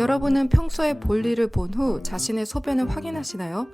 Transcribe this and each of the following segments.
여러분은 평소에 볼일을 본 후 자신의 소변을 확인하시나요?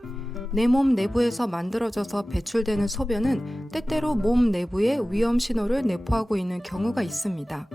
내 몸 내부에서 만들어져서 배출되는 소변은 때때로 몸 내부에 위험 신호를 내포하고 있는 경우가 있습니다.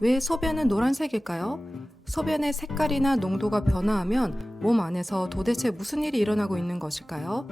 왜 소변은 노란색일까요? 소변의 색깔이나 농도가 변화하면 몸 안에서 도대체 무슨 일이 일어나고 있는 것일까요?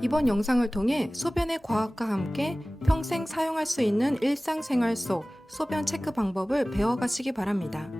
이번 영상을 통해 소변의 과학과 함께 평생 사용할 수 있는 일상생활 속 소변 체크 방법을 배워가시기 바랍니다.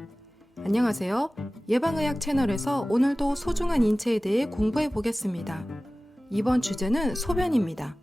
안녕하세요. 예방의학 채널에서 오늘도 소중한 인체에 대해 공부해 보겠습니다. 이번 주제는 소변입니다.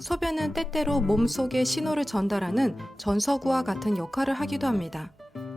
소변은 때때로 몸 속에 신호를 전달하는 전서구와 같은 역할을 하기도 합니다.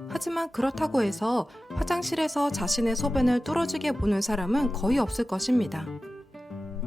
하지만 그렇다고 해서 화장실에서 자신의 소변을 뚫어지게 보는 사람은 거의 없을 것입니다.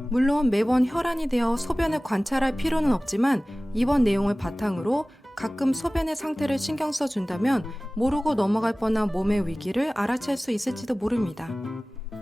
물론 매번 혈안이 되어 소변을 관찰할 필요는 없지만 이번 내용을 바탕으로 가끔 소변의 상태를 신경 써준다면 모르고 넘어갈 뻔한 몸의 위기를 알아챌 수 있을지도 모릅니다.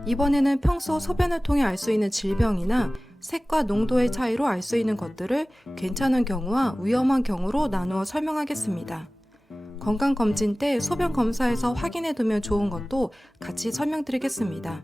이번에는 평소 소변을 통해 알 수 있는 질병이나 색과 농도의 차이로 알 수 있는 것들을 괜찮은 경우와 위험한 경우로 나누어 설명하겠습니다. 건강검진 때 소변 검사에서 확인해 두면 좋은 것도 같이 설명드리겠습니다.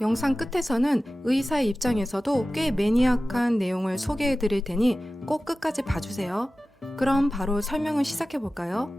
영상 끝에서는 의사의 입장에서도 꽤 매니악한 내용을 소개해 드릴 테니 꼭 끝까지 봐주세요. 그럼 바로 설명을 시작해 볼까요?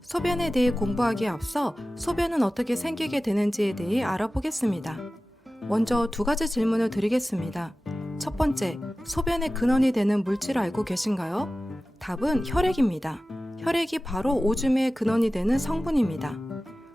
소변에 대해 공부하기에 앞서 소변은 어떻게 생기게 되는지에 대해 알아보겠습니다. 먼저 두 가지 질문을 드리겠습니다. 첫 번째, 소변의 근원이 되는 물질 알고 계신가요? 답은 혈액입니다. 혈액이 바로 오줌의 근원이 되는 성분입니다.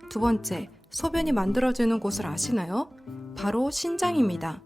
두 번째, 소변이 만들어지는 곳을 아시나요? 바로 신장입니다.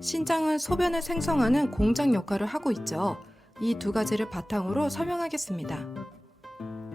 신장은 소변을 생성하는 공장 역할을 하고 있죠. 이 두 가지를 바탕으로 설명하겠습니다.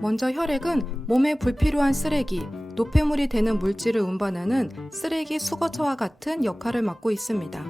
먼저 혈액은 몸에 불필요한 쓰레기, 노폐물이 되는 물질을 운반하는 쓰레기 수거처와 같은 역할을 맡고 있습니다.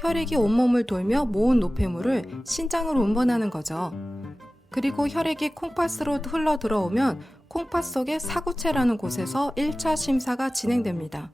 혈액이 온몸을 돌며 모은 노폐물을 신장으로 운반하는 거죠. 그리고 혈액이 콩팥으로 흘러 들어오면 콩팥 속의 사구체라는 곳에서 1차 심사가 진행됩니다.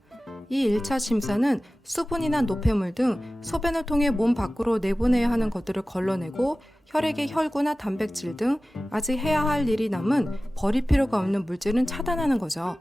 이 1차 심사는 수분이나 노폐물 등 소변을 통해 몸 밖으로 내보내야 하는 것들을 걸러내고 혈액의 혈구나 단백질 등 아직 해야 할 일이 남은 버릴 필요가 없는 물질은 차단하는 거죠.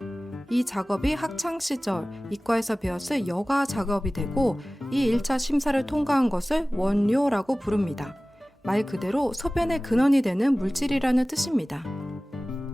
이 작업이 학창 시절 이과에서 배웠을 여과 작업이 되고 이 1차 심사를 통과한 것을 원료라고 부릅니다. 말 그대로 소변의 근원이 되는 물질이라는 뜻입니다.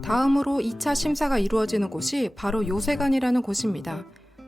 다음으로 2차 심사가 이루어지는 곳이 바로 요새관이라는 곳입니다.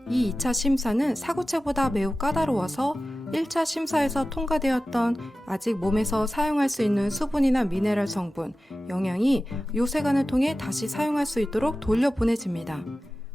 이 2차 심사는 사구체보다 매우 까다로워서 1차 심사에서 통과되었던 아직 몸에서 사용할 수 있는 수분이나 미네랄 성분, 영양이 요새관을 통해 다시 사용할 수 있도록 돌려보내집니다.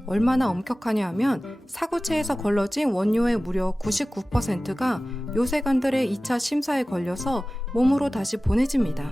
얼마나 엄격하냐 하면 사구체에서 걸러진 원료의 무려 99%가 요새관들의 2차 심사에 걸려서 몸으로 다시 보내집니다.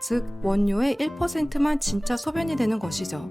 즉, 원료의 1%만 진짜 소변이 되는 것이죠.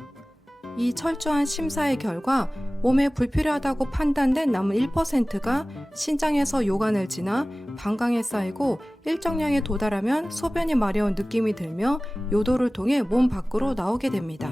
이 철저한 심사의 결과 몸에 불필요하다고 판단된 남은 1%가 신장에서 요관을 지나 방광에 쌓이고 일정량에 도달하면 소변이 마려운 느낌이 들며 요도를 통해 몸 밖으로 나오게 됩니다.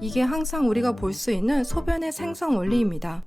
이게 항상 우리가 볼 수 있는 소변의 생성 원리입니다.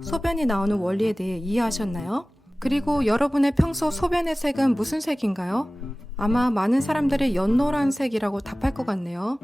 소변이 나오는 원리에 대해 이해하셨나요? 그리고 여러분의 평소 소변의 색은 무슨 색인가요? 아마 많은 사람들이 연노란 색이라고 답할 것 같네요.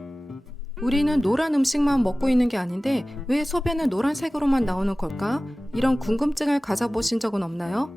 우리는 노란 음식만 먹고 있는 게 아닌데 왜 소변은 노란색으로만 나오는 걸까? 이런 궁금증을 가져보신 적은 없나요?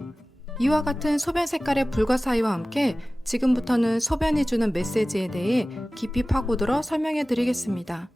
이와 같은 소변 색깔의 불가사의와 함께 지금부터는 소변이 주는 메시지에 대해 깊이 파고들어 설명해 드리겠습니다.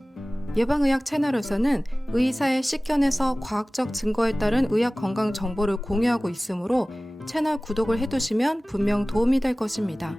예방의학 채널에서는 의사의 식견에서 과학적 증거에 따른 의학 건강 정보를 공유하고 있으므로 채널 구독을 해두시면 분명 도움이 될 것입니다.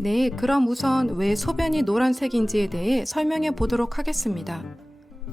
네, 그럼 우선 왜 소변이 노란색인지에 대해 설명해 보도록 하겠습니다.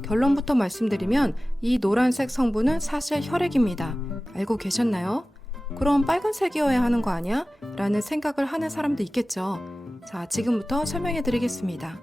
결론부터 말씀드리면 이 노란색 성분은 사실 혈액입니다. 알고 계셨나요? 그럼 빨간색이어야 하는 거 아니야? 라는 생각을 하는 사람도 있겠죠. 자, 지금부터 설명해 드리겠습니다.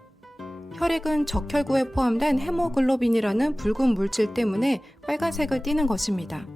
혈액은 적혈구에 포함된 헤모글로빈이라는 붉은 물질 때문에 빨간색을 띠는 것입니다.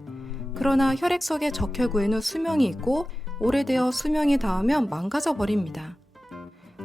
그러나 혈액 속의 적혈구에는 수명이 있고 오래되어 수명이 닿으면 망가져 버립니다.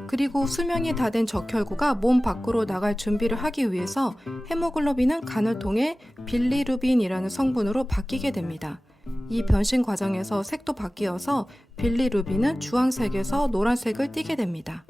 그리고 수명이 다 된 적혈구가 몸 밖으로 나갈 준비를 하기 위해서 헤모글로빈은 간을 통해 빌리루빈이라는 성분으로 바뀌게 됩니다. 이 변신 과정에서 색도 바뀌어서 빌리루빈은 주황색에서 노란색을 띠게 됩니다.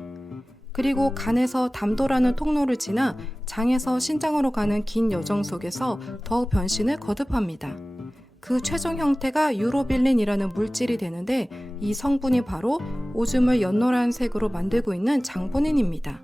그리고 간에서 담도라는 통로를 지나 장에서 신장으로 가는 긴 여정 속에서 더욱 변신을 거듭합니다. 그 최종 형태가 유로빌린이라는 물질이 되는데 이 성분이 바로 오줌을 연노란 색으로 만들고 있는 장본인입니다.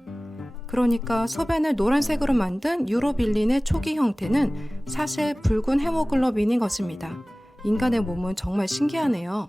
그러니까 소변을 노란색으로 만든 유로빌린의 초기 형태는 사실 붉은 헤모글로빈인 것입니다. 인간의 몸은 정말 신기하네요.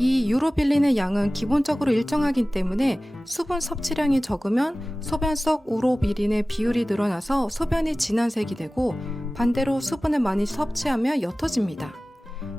이 유로빌린의 양은 기본적으로 일정하기 때문에 수분 섭취량이 적으면 소변 속 우로빌린의 비율이 늘어나서 소변이 진한 색이 되고 반대로 수분을 많이 섭취하면 옅어집니다.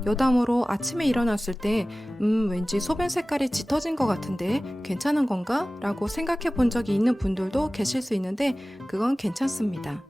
여담으로 아침에 일어났을 때, 음, 왠지 소변 색깔이 짙어진 것 같은데 괜찮은 건가? 라고 생각해 본 적이 있는 분들도 계실 수 있는데 그건 괜찮습니다.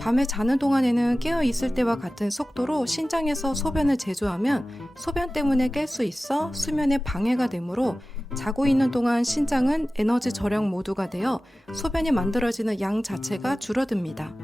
밤에 자는 동안에는 깨어 있을 때와 같은 속도로 신장에서 소변을 제조하면 소변 때문에 깰 수 있어 수면에 방해가 되므로 자고 있는 동안 신장은 에너지 절약 모드가 되어 소변이 만들어지는 양 자체가 줄어듭니다.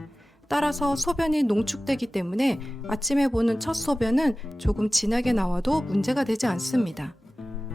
따라서 소변이 농축되기 때문에 아침에 보는 첫 소변은 조금 진하게 나와도 문제가 되지 않습니다.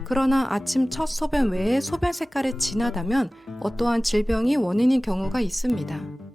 그러나 아침 첫 소변 외에 소변 색깔이 진하다면 어떠한 질병이 원인인 경우가 있습니다.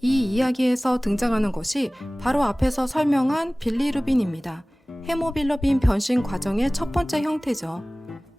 이 이야기에서 등장하는 것이 바로 앞에서 설명한 빌리루빈입니다. 헤모빌러빈 변신 과정의 첫 번째 형태죠.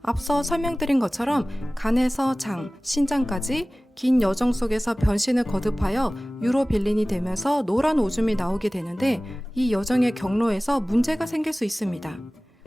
앞서 설명드린 것처럼 간에서 장, 신장까지 긴 여정 속에서 변신을 거듭하여 유로빌린이 되면서 노란 오줌이 나오게 되는데 이 여정의 경로에서 문제가 생길 수 있습니다.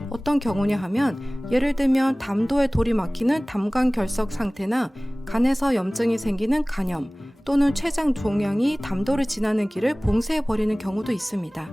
어떤 경우냐 하면 예를 들면 담도에 돌이 막히는 담관 결석 상태나 간에서 염증이 생기는 간염 또는 췌장 종양이 담도를 지나는 길을 봉쇄해 버리는 경우도 있습니다.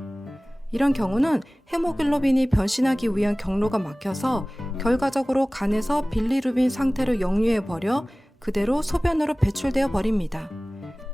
이런 경우는 헤모글로빈이 변신하기 위한 경로가 막혀서 결과적으로 간에서 빌리루빈 상태로 역류해 버려 그대로 소변으로 배출되어 버립니다.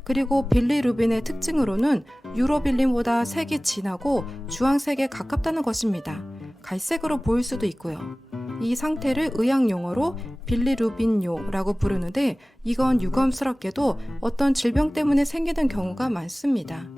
그리고 빌리루빈의 특징으로는 유로빌린보다 색이 진하고 주황색에 가깝다는 것입니다. 갈색으로 보일 수도 있고요. 이 상태를 의학 용어로 빌리루빈뇨라고 부르는데 이건 유감스럽게도 어떤 질병 때문에 생기는 경우가 많습니다.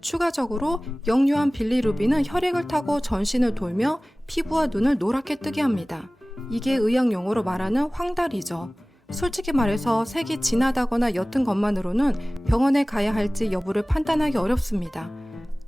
추가적으로 역류한 빌리루빈은 혈액을 타고 전신을 돌며 피부와 눈을 노랗게 뜨게 합니다. 이게 의학 용어로 말하는 황달이죠. 솔직히 말해서 색이 진하다거나 옅은 것만으로는 병원에 가야 할지 여부를 판단하기 어렵습니다.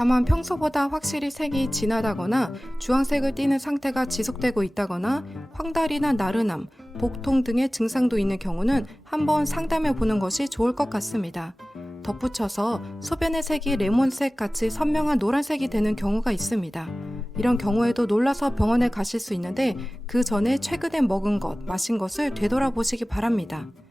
다만 평소보다 확실히 색이 진하다거나 주황색을 띠는 상태가 지속되고 있다거나 황달이나 나른함, 복통 등의 증상도 있는 경우는 한번 상담해 보는 것이 좋을 것 같습니다. 덧붙여서 소변의 색이 레몬색 같이 선명한 노란색이 되는 경우가 있습니다. 이런 경우에도 놀라서 병원에 가실 수 있는데 그 전에 최근에 먹은 것, 마신 것을 되돌아보시기 바랍니다.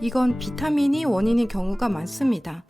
이건 비타민이 원인인 경우가 많습니다.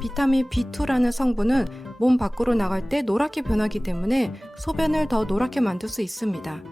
비타민 B2라는 성분은 몸 밖으로 나갈 때 노랗게 변하기 때문에 소변을 더 노랗게 만들 수 있습니다.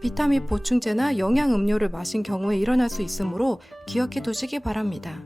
비타민 보충제나 영양 음료를 마신 경우에 일어날 수 있으므로 기억해 두시기 바랍니다.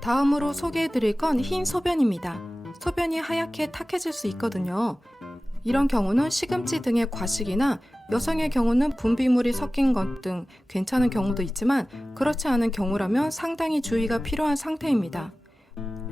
다음으로 소개해 드릴 건 흰 소변입니다. 소변이 하얗게 탁해질 수 있거든요. 이런 경우는 시금치 등의 과식이나 여성의 경우는 분비물이 섞인 것 등 괜찮은 경우도 있지만 그렇지 않은 경우라면 상당히 주의가 필요한 상태입니다.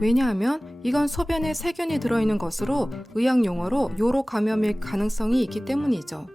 왜냐하면 이건 소변에 세균이 들어있는 것으로 의학 용어로 요로 감염일 가능성이 있기 때문이죠.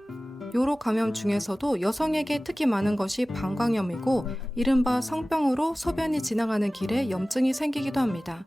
요로 감염 중에서도 여성에게 특히 많은 것이 방광염이고 이른바 성병으로 소변이 지나가는 길에 염증이 생기기도 합니다.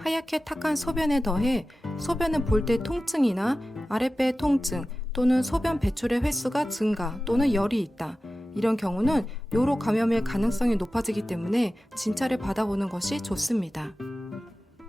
하얗게 탁한 소변에 더해 소변을 볼 때 통증이나 아랫배 통증 또는 소변 배출의 횟수가 증가 또는 열이 있다. 이런 경우는 요로 감염일 가능성이 높아지기 때문에 진찰을 받아보는 것이 좋습니다.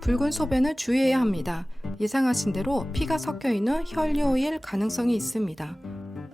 붉은 소변을 주의해야 합니다. 예상하신 대로 피가 섞여 있는 혈뇨일 가능성이 있습니다.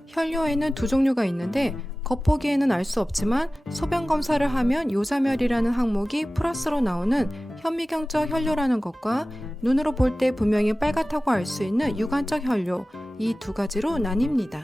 혈뇨에는 두 종류가 있는데 겉보기에는 알 수 없지만 소변 검사를 하면 요자멸이라는 항목이 플러스로 나오는 현미경적 혈뇨라는 것과 눈으로 볼 때 분명히 빨갛다고 알 수 있는 유관적 혈뇨 이 두 가지로 나뉩니다.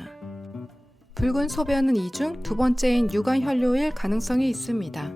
붉은 소변은 이 중 두 번째인 유관 혈뇨일 가능성이 있습니다.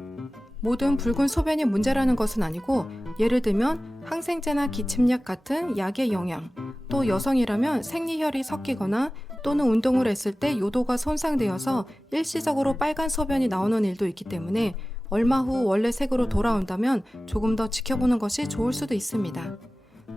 모든 붉은 소변이 문제라는 것은 아니고 예를 들면 항생제나 기침약 같은 약의 영향, 또 여성이라면 생리혈이 섞이거나 또는 운동을 했을 때 요도가 손상되어서 일시적으로 빨간 소변이 나오는 일도 있기 때문에 얼마 후 원래 색으로 돌아온다면 조금 더 지켜보는 것이 좋을 수도 있습니다.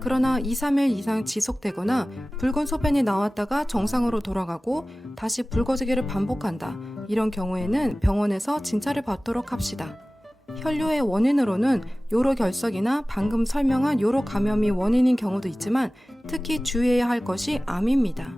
그러나 2, 3일 이상 지속되거나 붉은 소변이 나왔다가 정상으로 돌아가고 다시 붉어지기를 반복한다. 이런 경우에는 병원에서 진찰을 받도록 합시다. 혈뇨의 원인으로는 요로 결석이나 방금 설명한 요로 감염이 원인인 경우도 있지만 특히 주의해야 할 것이 암입니다.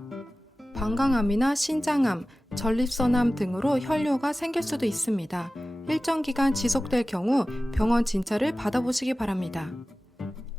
방광암이나 신장암, 전립선암 등으로 혈뇨가 생길 수도 있습니다. 일정 기간 지속될 경우 병원 진찰을 받아보시기 바랍니다.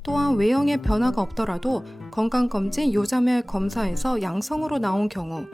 또한 외형에 변화가 없더라도 건강검진 요자멸 검사에서 양성으로 나온 경우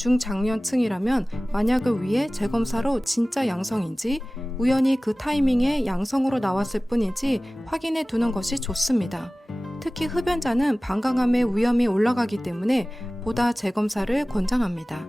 중장년층이라면 만약을 위해 재검사로 진짜 양성인지 우연히 그 타이밍에 양성으로 나왔을 뿐인지 확인해 두는 것이 좋습니다. 특히 흡연자는 방광암의 위험이 올라가기 때문에 보다 재검사를 권장합니다.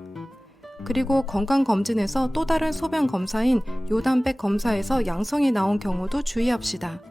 그리고 건강검진에서 또 다른 소변 검사인 요단백 검사에서 양성이 나온 경우도 주의합시다.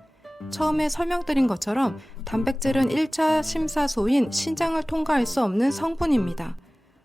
처음에 설명드린 것처럼 단백질은 1차 심사소인 신장을 통과할 수 없는 성분입니다.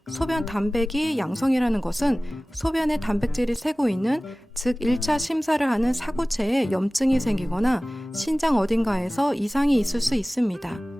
소변 단백이 양성이라는 것은 소변에 단백질이 새고 있는 즉 1차 심사를 하는 사구체에 염증이 생기거나 신장 어딘가에서 이상이 있을 수 있습니다.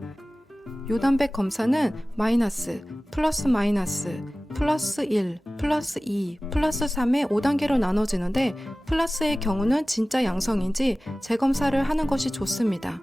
요단백 검사는 마이너스, 플러스 마이너스, 플러스 1, 플러스 2, 플러스 3의 5단계로 나눠지는데 플러스의 경우는 진짜 양성인지 재검사를 하는 것이 좋습니다.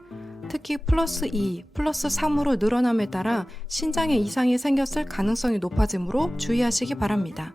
특히 플러스 2, 플러스 3으로 늘어남에 따라 신장에 이상이 생겼을 가능성이 높아지므로 주의하시기 바랍니다.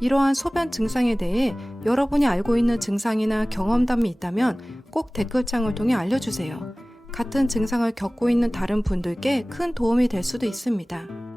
이러한 소변 증상에 대해 여러분이 알고 있는 증상이나 경험담이 있다면 꼭 댓글창을 통해 알려주세요. 같은 증상을 겪고 있는 다른 분들께 큰 도움이 될 수도 있습니다.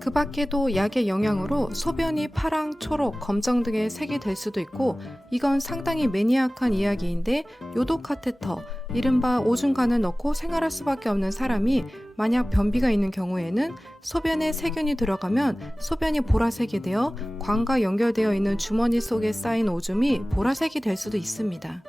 그 밖에도 약의 영향으로 소변이 파랑, 초록, 검정 등의 색이 될 수도 있고 이건 상당히 매니악한 이야기인데 요독 카테터, 이른바 오줌간을 넣고 생활할 수밖에 없는 사람이 만약 변비가 있는 경우에는 소변에 세균이 들어가면 소변이 보라색이 되어 관과 연결되어 있는 주머니 속에 쌓인 오줌이 보라색이 될 수도 있습니다.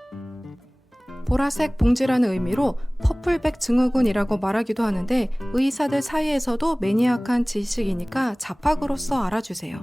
보라색 봉지라는 의미로 퍼플백 증후군이라고 말하기도 하는데 의사들 사이에서도 매니악한 지식이니까 자팍으로서 알아주세요.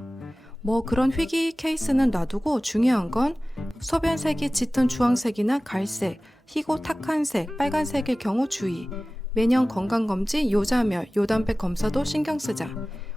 뭐 그런 희귀 케이스는 놔두고 중요한 건 소변색이 짙은 주황색이나 갈색, 희고 탁한색, 빨간색일 경우 주의. 매년 건강검진, 요자멸, 요단백 검사도 신경 쓰자.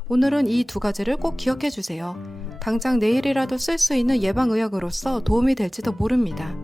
오늘은 이 두 가지를 꼭 기억해 주세요. 당장 내일이라도 쓸 수 있는 예방의학으로서 도움이 될지도 모릅니다.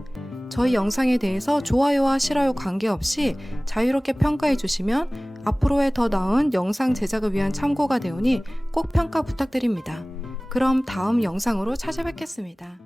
저희 영상에 대해서 좋아요와 싫어요 관계없이 자유롭게 평가해 주시면 앞으로의 더 나은 영상 제작을 위한 참고가 되오니 꼭 평가 부탁드립니다. 그럼 다음 영상으로 찾아뵙겠습니다.